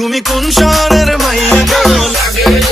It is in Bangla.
তুমি কোন শহরের মাইয়া গো? লাগে